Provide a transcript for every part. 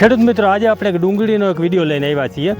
ખેડૂત મિત્રો, આજે આપણે ડુંગળીનો એક વીડિયો લઈને આવ્યા છીએ.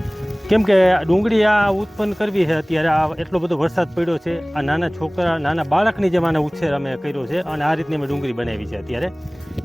કેમ કે ડુંગળી આ ઉત્પન્ન કરવી છે, અત્યારે આ એટલો બધો વરસાદ પડ્યો છે, આ નાના છોકરા, નાના બાળકની જેમ આને ઉછેર અમે કર્યો છે, અને આ રીતની અમે ડુંગળી બનાવી છે અત્યારે.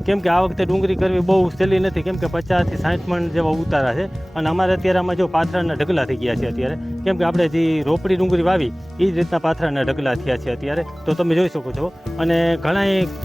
કેમ કે આ વખતે ડુંગળી કરવી બહુ સહેલી નથી, કેમ કે પચાસથી સાઠ મણ જેવા ઉતારા છે, અને અમારે અત્યારે આમાં જો પાથરાના ઢગલા થઈ ગયા છે અત્યારે કેમ કે આપણે જે રોપડી ડુંગળી વાવી એ જ રીતના પાથરાના ઢગલા થયા છે અત્યારે. તો તમે જોઈ શકો છો. અને ઘણા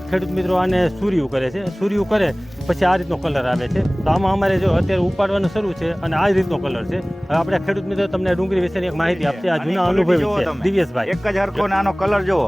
ખેડૂત મિત્રો આને સૂર્યું કરે છે. સૂર્યું કરે પછી આ રીતનો કલર આવે છે. તો આમાં અમારે જો અત્યારે ઉપાડવાનું શરૂ છે અને આ જ રીતનો કલર છે. હવે આપણે ખેડૂત મિત્રો તમને ડુંગળી વિશેની એક માહિતી આપશે. આ જૂના અનુભવી છે. દિવ્યેશભાઈ એક જ હરખો નાનો કલર જુઓ.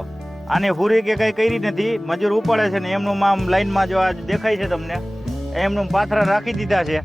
આને હુરી કે કઈ કરી નથી. મજૂર ઉપાડે છે ને એમનું આમ લાઈનમાં જો આ દેખાય છે તમને. એમનું પાથરા રાખી દીધા છે.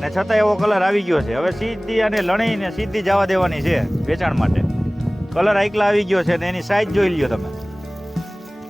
ને છતાં એવો કલર આવી ગયો છે. હવે સીધી અને લણીને સીધી જવા દેવાની છે વેચાણ માટે. કલર આઈકલા આવી ગયો છે ને એની સાઈઝ જોઈ લ્યો તમે.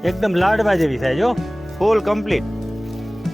એકદમ લાડવા જેવી સાઈઝ હો. ફૂલ કમ્પ્લીટ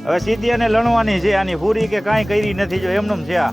હવે સીધી અને લણવાની છે આની. પૂરી કે કાંઈ કરી નથી જો એમનું છે આ.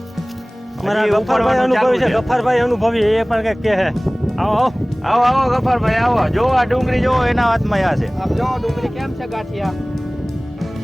અમારા ગફારભાઈ અનુભવી છે. ગફારભાઈ અનુભવી એ પણ કંઈક કહે. આવો આવો. આવો આવો ગફારભાઈ આવો. જો આ ડુંગળી જો એના હાથમાં આ છે. આપ જો ડુંગળી કેમ છે ગાંઠિયા?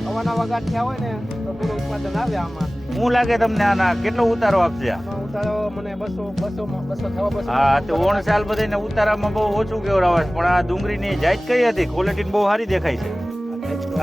નવા નવા થયા હોય ને તો પૂરું ઉત્પાદન આવે આમાં. હું લાગે તમને આના કેટલો ઉતારો આપશે? આમાં ઉતારો મને બસો બસો બસો થવા બસો હા તો ઓણ સાલ બધાને ઉતારામાં બહુ ઓછું કેવડાવે છે પણ આ ડુંગળીની જાત કઈ હતી? ક્વોલિટી બહુ સારી દેખાય છે.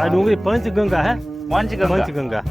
આ ડુંગળી પંચગંગા હે? પંચગંગા. પંચગંગા.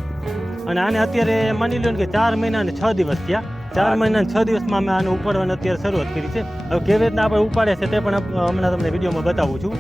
અને આને અત્યારે માની લો કે ચાર મહિના અને છ દિવસ થયા. ચાર મહિના છ દિવસમાં અમે આને ઉપાડવાની અત્યારે શરૂઆત કરી છે. હવે કેવી રીતના આપણે ઉપાડે છે તે પણ હમણાં તમને વિડીયોમાં બતાવું છું.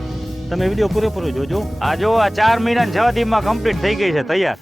તમે વીડિયો પૂરેપૂરો જોજો. આ જો આ ચાર મહિના છ દિવસમાં કમ્પ્લીટ થઈ ગઈ છે તૈયાર.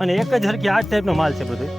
અને એક જ હરખી આ ટાઈપનો માલ છે બધું.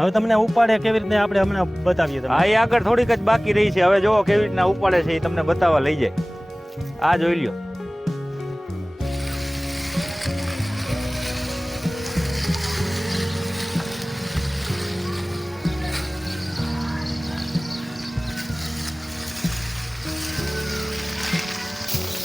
હવે તમને ઉપાડે કેવી રીતે આપણે હમણાં બતાવીએ તમને. આ એ આગળ થોડીક જ બાકી રહી છે. હવે જો કેવી રીતના ઉપાડે છે એ તમને બતાવવા લઈ જાય. આ જોઈ લ્યો.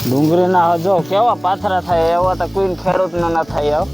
ડુંગળીના જો કેવા પાથરા થાય એવા તો કોઈ ખેડૂતને ના થાય આવ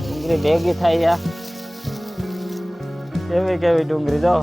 ડુંગળી ભેગી થાય યા. કેવી કેવી ડુંગળી જો.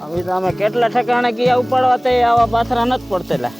હવે તો અમે કેટલા ઠેકાણે ગયા ઉપાડવા તે આવા પાથરા નથી પડતેલા.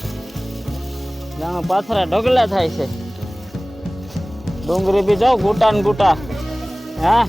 જાણો પાથરા ઢગલા થાય છે. ડુંગળી બી જાઓ ગુટા ને ગુટા. હા?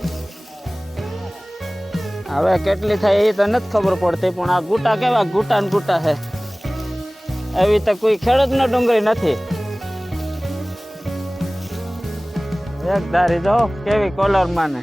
હવે કેટલી થાય એ તો નથી ખબર પડતી, પણ આ ગુટા કેવા ગુટા ને ગુટા છે. એવી તો કોઈ ખેડૂત ડુંગળી નથી. એક ધારી જો, કેવી કોલર માને.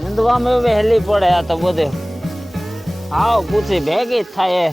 નીંદવામાં એવું હેલી પડે આ તો બધે. આવ, પૂછી ભેગી જ થાય.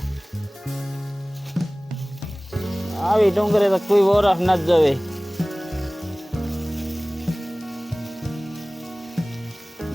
આવી ડુંગળી તો કોઈ વરસ નથી જોવી.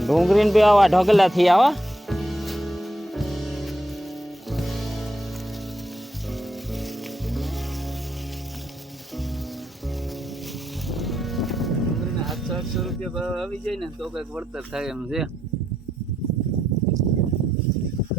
ડુંગળી બી આવા ઢગલા થી આવા સાતસો રૂપિયા ભાવ આવી જાય ને તો કંઈક વળતર થાય એમ છે.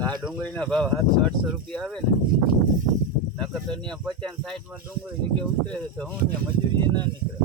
આ ડુંગળીના ભાવ સાતસો આઠસો રૂપિયા આવે ને, નકર તો ત્યાં પચાસ સાઠમાં ડુંગળી જગ્યા ઉતરે તો હું ત્યાં મજૂરી ના નીકળે.